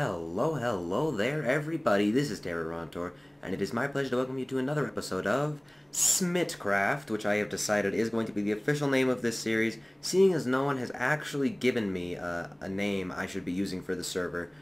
Hello, hello there, everybody. This is Terrorontor, and it is my pleasure to welcome you to another episode of SmyttCraft, which I have decided is going to be the official name of this series, seeing as no one has actually given me a, a name I should be using for the server,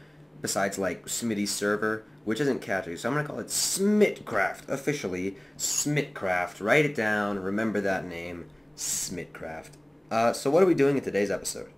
besides, like, Smyttie server, which isn't catchy, so I'm going to call it SmyttCraft, officially, SmyttCraft. Write it down, remember that name, SmyttCraft. Uh, so what are we doing in today's episode?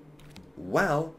Well,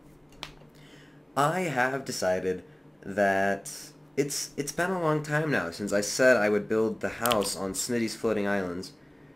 I have decided that it's it's been a long time now since I said I would build the house on Smyttie's Floating Islands.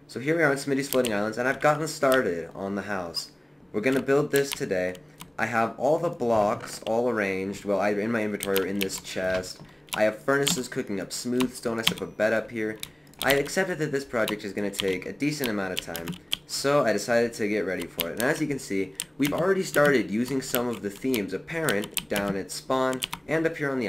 So here we are on Smyttie's Floating Islands, and I've gotten started on the house. We're going to build this today. I have all the blocks all arranged, well, either in my inventory or in this chest. I have furnaces cooking up smooth stone. I set up a bed up here. I accepted that this project is going to take a decent amount of time, so I decided to get ready for it. And as you can see, we've already started using some of the themes apparent down at spawn and up here on the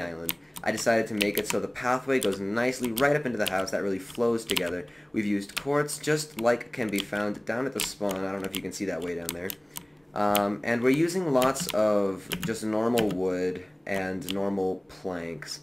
island. I decided to make it so the pathway goes nicely right up into the house that really flows together. We've used quartz just like can be found down at the spawn. I don't know if you can see that way down there. Um, and we're using lots of just normal wood and normal planks.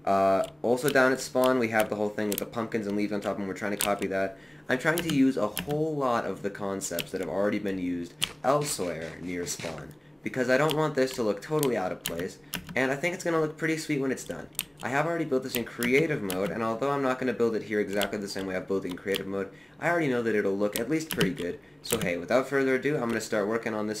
Uh, also down at spawn we have the whole thing with the pumpkins and leaves on top and we're trying to copy that. I'm trying to use a whole lot of the concepts that have already been used elsewhere near spawn because I don't want this to look totally out of place and I think it's going to look pretty sweet when it's done. I have already built this in creative mode and although I'm not going to build it here exactly the same way I've built it in creative mode, I already know that it'll look at least pretty good. So hey, without further ado, I'm going to start working on this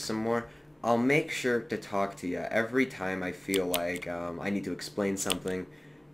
some more. I'll make sure to talk to you every time I feel like um, I need to explain something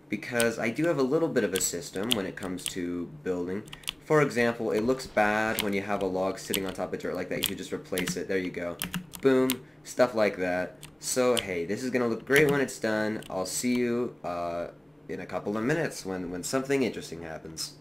because I do have a little bit of a system when it comes to building. For example, it looks bad when you have a log sitting on top of dirt like that. You should just replace it. There you go. Boom. Stuff like that. So, hey, this is going to look great when it's done. I'll see you uh, in a couple of minutes when, when something interesting happens.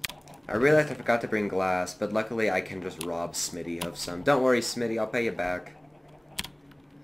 I realized I forgot to bring glass, but luckily I can just rob Smyttie of some. Don't worry, Smyttie. I'll pay you back.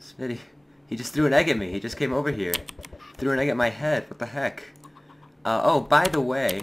Smyttie, he just threw an egg at me. He just came over here. Threw an egg at my head. What the heck? Uh, oh, by the way,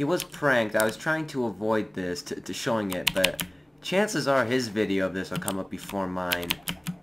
he was pranked. I was trying to avoid this, to, to showing it, but chances are his video of this will come up before mine.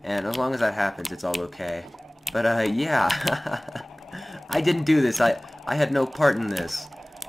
And as long as that happens, it's all okay. But, uh, yeah. I didn't do this. I, I had no part in this.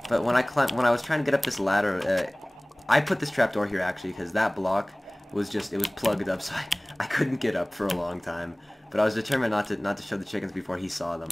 But when I climbed, when I was trying to get up this ladder, uh, I put this trapdoor here, actually, because that block was just, it was plugged up, so I, I couldn't get up for a long time. But I was determined not to, not to show the chickens before he saw them.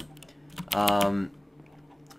Um,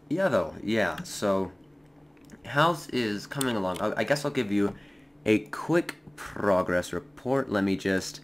yeah, though. Yeah, so house is coming along. I guess I'll give you a quick progress report. Let me just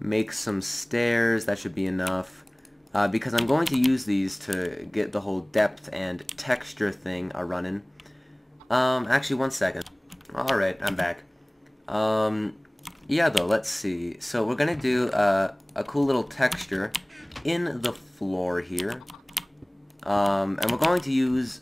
make some stairs. That should be enough. Uh, because I'm going to use these to get the whole depth and texture thing a running. Um, actually, one second. Alright, I'm back. Um, yeah, though, let's see. So we're going to do uh, a cool little texture in the floor here. Um, and we're going to use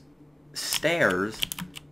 stairs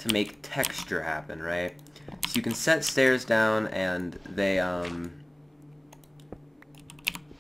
to make texture happen, right? So you can set stairs down and they, um...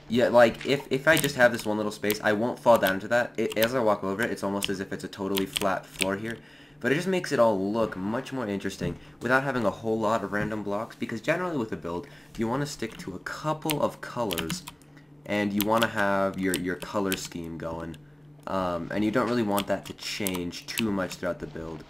Yeah, like, if, if I just have this one little space, I won't fall down into that. It, as I walk over it, it's almost as if it's a totally flat floor here. But it just makes it all look much more interesting without having a whole lot of random blocks. Because generally with a build, you want to stick to a couple of colors. And you want to have your, your color scheme going. Um, and you don't really want that to change too much throughout the build.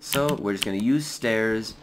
So we're just going to use stairs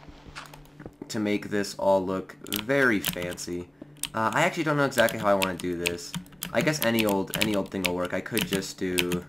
to make this all look very fancy. Uh, I actually don't know exactly how I want to do this. I guess any old any old thing will work. I could just do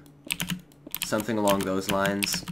something along those lines.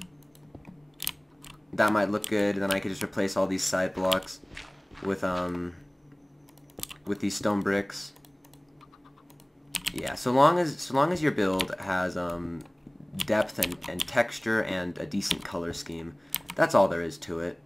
That might look good. Then I could just replace all these side blocks with um with these stone bricks. Yeah, so long as so long as your build has um, depth and, and texture and a decent color scheme, that's all there is to it.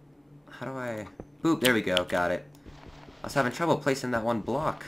How do I... Boop, there we go, got it. I was having trouble placing that one block.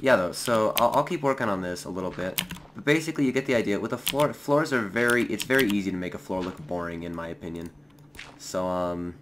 Yeah, though, so I'll, I'll keep working on this a little bit. But basically, you get the idea. With a floor, floors are very... It's very easy to make a floor look boring, in my opinion. So, um...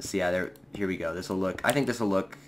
So, yeah, there... Here we go. This will look... I think this will look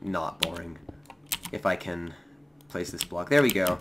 not boring. If I can place this block. There we go.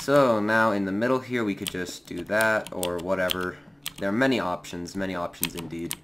So now in the middle here we could just do that or whatever. There are many options, many options indeed.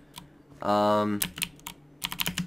Um,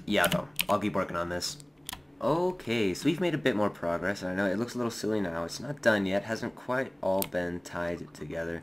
yeah though, I'll keep working on this. Okay, so we've made a bit more progress. I know it looks a little silly now. It's not done yet. Hasn't quite all been tied together.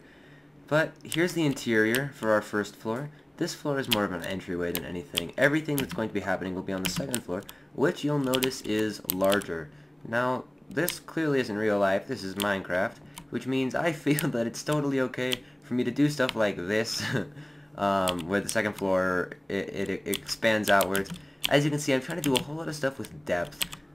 But here's the interior for our first floor. This floor is more of an entryway than anything. Everything that's going to be happening will be on the second floor, which you'll notice is larger. Now, this clearly isn't real life. This is Minecraft, which means I feel that it's totally okay for me to do stuff like this, um, where the second floor, it, it, expands outwards. As you can see, I'm trying to do a whole lot of stuff with depth.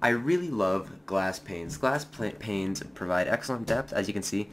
I really love glass panes. Glass panes provide excellent depth, as you can see.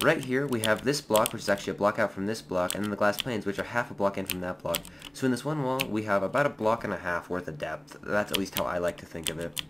Right here, we have this block, which is actually a block out from this block, and then the glass planes, which are half a block in from that block. So in this one wall, we have about a block and a half worth of depth. That's at least how I like to think of it.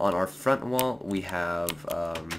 On our front wall, we have um,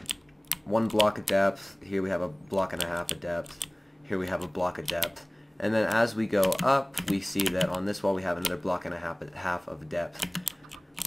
one block of depth. Here we have a block and a half of depth. Here we have a block of depth. And then as we go up, we see that on this wall we have another block and a half, half of depth.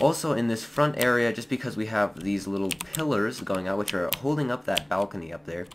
Also in this front area, just because we have these little pillars going out, which are holding up that balcony up there,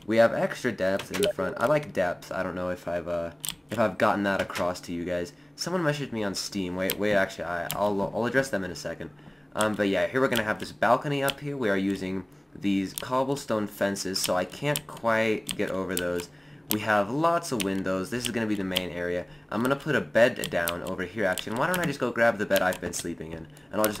we have extra depth in the front. I like depth. I don't know if I've uh, if I've gotten that across to you guys. Someone messaged me on Steam. Wait, wait. Actually, I, will I'll address them in a second. Um, but yeah, here we're gonna have this balcony up here. We are using these cobblestone fences, so I can't quite get over those. We have lots of windows. This is going to be the main area. I'm going to put a bed down over here actually. And why don't I just go grab the bed I've been sleeping in and I'll just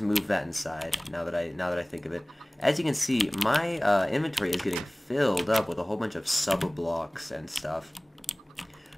move that inside now that I now that I think of it. As you can see, my uh, inventory is getting filled up with a whole bunch of sub blocks and stuff.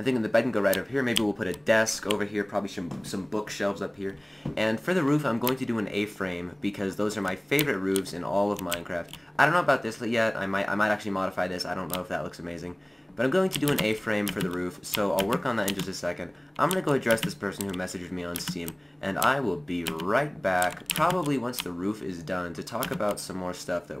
I think in the bed can go right over here. Maybe we'll put a desk over here, probably some, some bookshelves up here. And for the roof, I'm going to do an A-frame because those are my favorite roofs in all of Minecraft. I don't know about this yet. I might, I might actually modify this. I don't know if that looks amazing. But I'm going to do an A-frame for the roof, so I'll work on that in just a second. I'm going to go address this person who messaged me on Steam, and I will be right back, probably once the roof is done, to talk about some more stuff that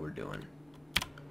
we're doing.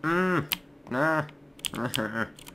Mmm, nah.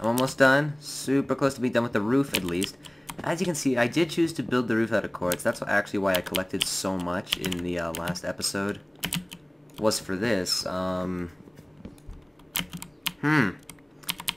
I'm almost done. Super close to being done with the roof, at least. As you can see, I did choose to build the roof out of quartz. That's actually why I collected so much in the uh, last episode. Was for this. Um, hmm.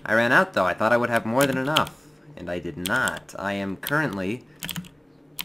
I ran out, though. I thought I would have more than enough. And I did not. I am currently...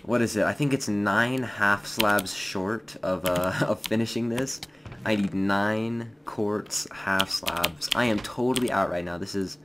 What is it? I think it's nine half slabs short of, uh, of finishing this. I need nine quartz half slabs. I am totally out right now. This is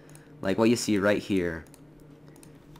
like what you see right here.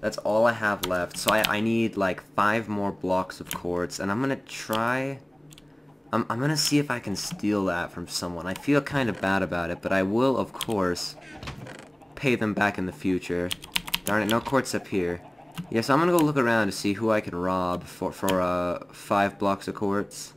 That's all I have left. So I, I need like five more blocks of quartz. And I'm going to try... I'm, I'm going to see if I can steal that from someone. I feel kind of bad about it, but I will, of course, pay them back in the future. Darn it, no quartz up here. Yes, yeah, so I'm gonna go look around to see who I can rob for, for uh, five blocks of quartz.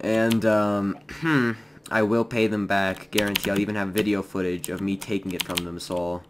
And, um, hmm, I will pay them back, guarantee. I'll even have video footage of me taking it from them, so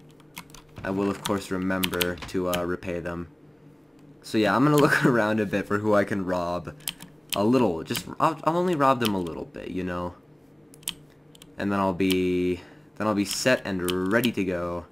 I'll, of course, remember to uh, repay them. So yeah, I'm gonna look around a bit for who I can rob. A little, just, I'll, I'll only rob them a little bit, you know? And then I'll be then I'll be set and ready to go.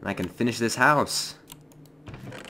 And I can finish this house.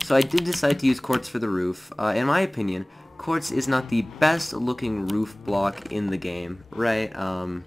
So I did decide to use quartz for the roof. Uh, in my opinion, quartz is not the best looking roof block in the game, right? Um,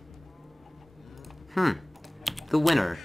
hmm. The winner.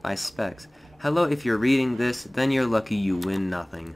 By Specs. Hello, if you're reading this, then you're lucky you win nothing.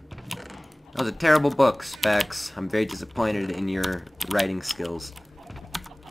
That was a terrible book, Specs. I'm very disappointed in your writing skills.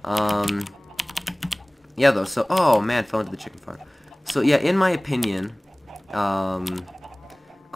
Um, yeah, though, so, oh, man, fell into the chicken farm. So, yeah, in my opinion, um,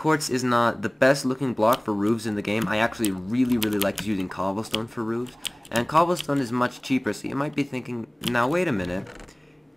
quartz is not the best looking block for roofs in the game. I actually really, really like using cobblestone for roofs. And cobblestone is much cheaper, so you might be thinking, now wait a minute.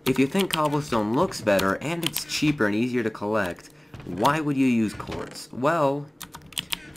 If you think cobblestone looks better, and it's cheaper and easier to collect, why would you use quartz? Well,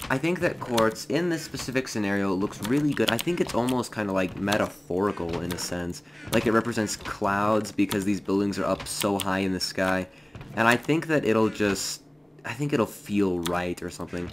I think that quartz, in this specific scenario, looks really good. I think it's almost kind of like metaphorical in a sense. Like it represents clouds because these buildings are up so high in the sky. And I think that it'll just... I think it'll feel right or something.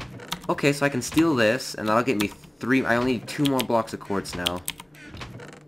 Okay, so I can steal this, and that'll get me three... I only need two more blocks of quartz now.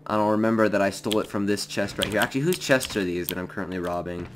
I don't remember that I stole it from this chest right here. Actually, whose chests are these that I'm currently robbing?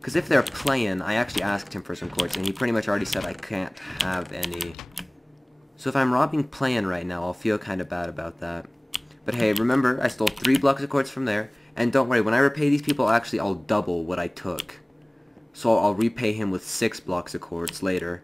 Because if they're playing, I actually asked him for some quartz, and he pretty much already said I can't have any. So if I'm robbing plan right now, I'll feel kind of bad about that. But hey, remember, I stole three blocks of quartz from there. And don't worry, when I repay these people, actually, I'll double what I took. So I'll repay him with six blocks of quartz later.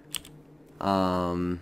Um...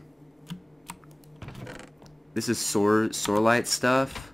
This is Sor Sorlight stuff.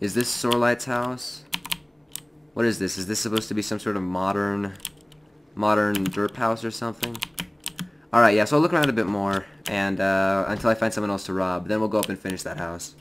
Is this Sorlight's house? What is this? Is this supposed to be some sort of modern, modern derp house or something? Alright, yeah, so I'll look around a bit more, and, uh, until I find someone else to rob. Then we'll go up and finish that house.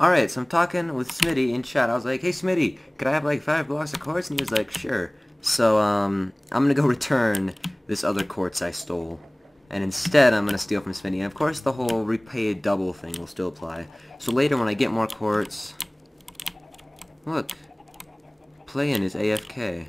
Alright, so I'm talking with Smyttie in chat. I was like, hey Smyttie, could I have like five blocks of quartz? And he was like, sure. So, um, I'm gonna go return this other quartz I stole. And instead, I'm gonna steal from Smyttie. And of course, the whole repay double thing will still apply. So later, when I get more quartz... Look. Playing is AFK.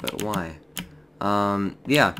But why? Um, yeah.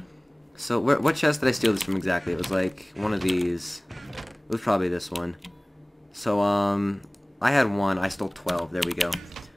So, what chest did I steal this from exactly? It was like one of these. It was probably this one. So, um, I had one. I stole 12. There we go.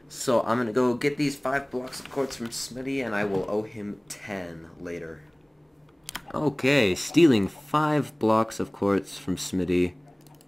So, I'm going to go get these five blocks of quartz from Smyttie, and I will owe him 10 later. Okay, stealing five blocks of quartz from Smyttie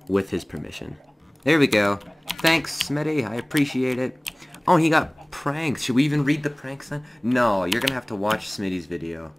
with his permission. There we go. Thanks, Smyttie. I appreciate it. Oh, he got pranks. Should we even read the pranks then? No, you're going to have to watch Smyttie's video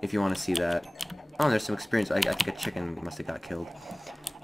if you want to see that. Oh, there's some experience. I, I think a chicken must have got killed.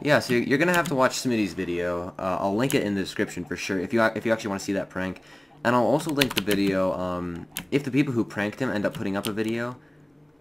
Yeah, so you're gonna have to watch Smyttie's video. Uh, I'll link it in the description for sure if you if you actually want to see that prank. And I'll also link the video. Um, if the people who pranked him end up putting up a video,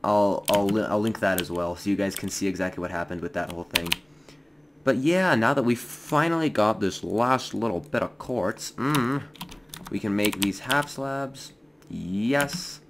I'll I'll li I'll link that as well, so you guys can see exactly what happened with that whole thing. But yeah, now that we finally got this last little bit of quartz, mm, we can make these half slabs. Yes.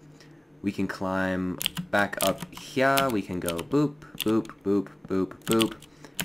We can climb back up here. We can go boop, boop, boop, boop, boop,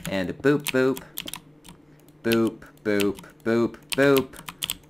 and boop boop. Boop, boop, boop, boop.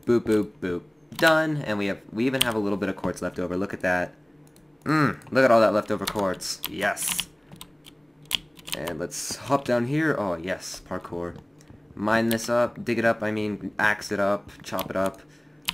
Boop, boop, boop. Done. And we have we even have a little bit of quartz left over. Look at that. Mmm. Look at all that leftover quartz. Yes. And let's hop down here. Oh, yes. Parkour. Mine this up. Dig it up. I mean, axe it up. Chop it up.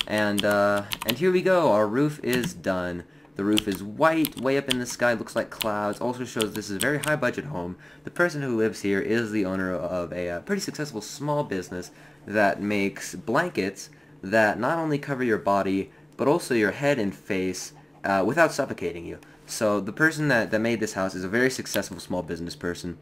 And, uh, and here we go. Our roof is done. The roof is white, way up in the sky, looks like clouds. Also shows this is a very high budget home. The person who lives here is the owner of a uh, pretty successful small business that makes blankets that not only cover your body, but also your head and face uh, without suffocating you. So the person that, that made this house is a very successful small business person.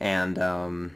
And, um,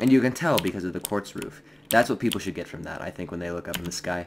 and you can tell because of the quartz roof. That's what people should get from that, I think, when they look up in the sky.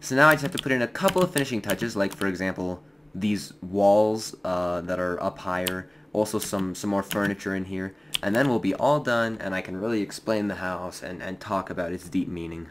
So now I just have to put in a couple of finishing touches, like, for example, these walls uh, that are up higher, also some, some more furniture in here, and then we'll be all done and I can really explain the house and, and talk about its deep meaning.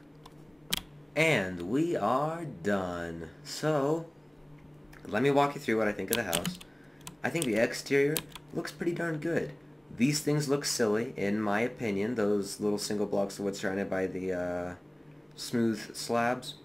And we are done. So, let me walk you through what I think of the house. I think the exterior looks pretty darn good. These things look silly, in my opinion, those little single blocks of wood surrounded by the uh, smooth slabs.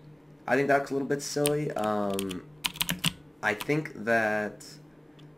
I think that looks a little bit silly. Um, I think that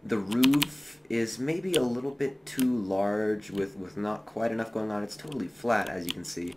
the roof is maybe a little bit too large with, with not quite enough going on. It's totally flat, as you can see.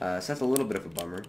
Uh, so that's a little bit of a bummer.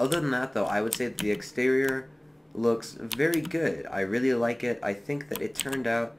Other than that, though, I would say that the exterior looks very good. I really like it. I think that it turned out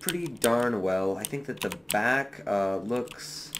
pretty darn well. I think that the back uh, looks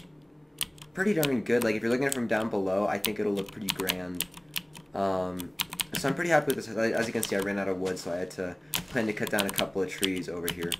pretty darn good. Like, if you're looking at it from down below, I think it'll look pretty grand. Um, so I'm pretty happy with this. As you can see, I ran out of wood, so I had to plan to cut down a couple of trees over here.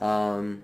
Um,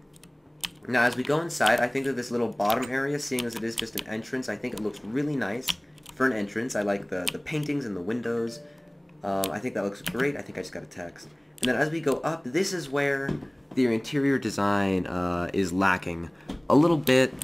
now, as we go inside, I think that this little bottom area, seeing as it is just an entrance, I think it looks really nice for an entrance. I like the, the paintings and the windows. Um, I think that looks great. I think I just got a text. And then as we go up, this is where the interior design uh, is lacking a little bit.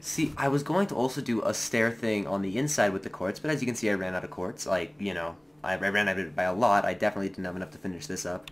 See, I was going to also do a stair thing on the inside with the quartz, but as you can see, I ran out of quartz. Like, you know, I, ran out of it by a lot. I definitely didn't have enough to finish this up.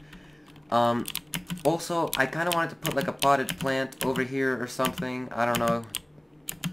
Um, also, I kind of wanted to put like a potted plant over here or something. I don't know.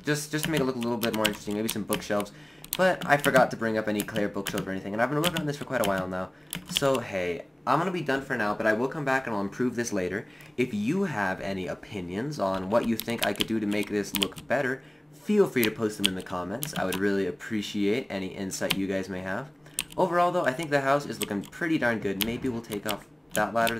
Just, just to make it look a little bit more interesting. Maybe some bookshelves. But I forgot to bring up any clear bookshelves or anything. And I've been working on this for quite a while now. So, hey, I'm going to be done for now, but I will come back and I'll improve this later. If you have any opinions on what you think I could do to make this look better, feel free to post them in the comments. I would really appreciate any insight you guys may have. Overall, though, I think the house is looking pretty darn good. Maybe we'll take off that ladder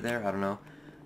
there. I don't know.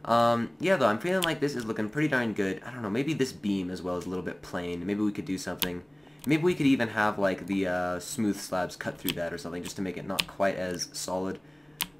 Um, yeah, though, I'm feeling like this is looking pretty darn good. I don't know, maybe this beam as well is a little bit plain. Maybe we could do something. Maybe we could even have, like, the uh, smooth slabs cut through that or something, just to make it not quite as solid.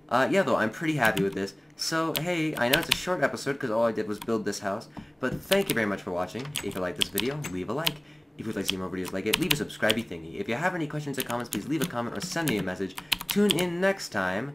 Uh, yeah, though, I'm pretty happy with this. So, hey, I know it's a short episode because all I did was build this house, but thank you very much for watching. If you like this video, leave a like. If you'd like to see more videos like it, leave a subscribe thingy. If you have any questions or comments, please leave a comment or send me a message. Tune in next time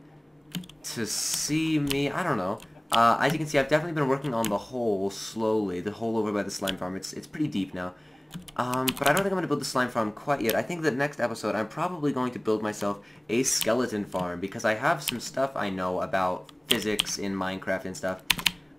to see me, I don't know. Uh, as you can see, I've definitely been working on the hole slowly, the hole over by the slime farm. It's, it's pretty deep now. Um, but I don't think I'm going to build the slime farm quite yet. I think the next episode, I'm probably going to build myself a skeleton farm, because I have some stuff I know about physics in Minecraft and stuff.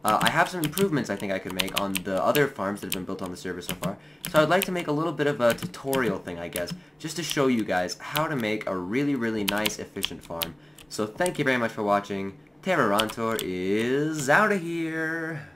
Uh, I have some improvements I think I could make on the other farms that have been built on the server so far. So I'd like to make a little bit of a tutorial thing, I guess, just to show you guys how to make a really, really nice, efficient farm. So thank you very much for watching. Terrorontor is out of here.